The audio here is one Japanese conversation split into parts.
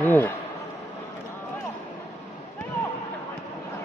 おお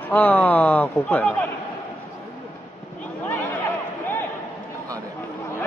ああここやな。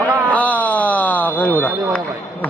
ああ大丈夫だ。あれはやばい。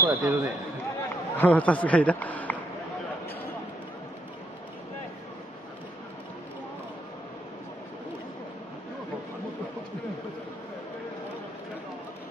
これは出るね。さすがにな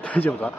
大丈夫か？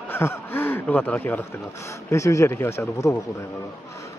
よかったな怪我なくてな練習試合できました。あのボトボトだよな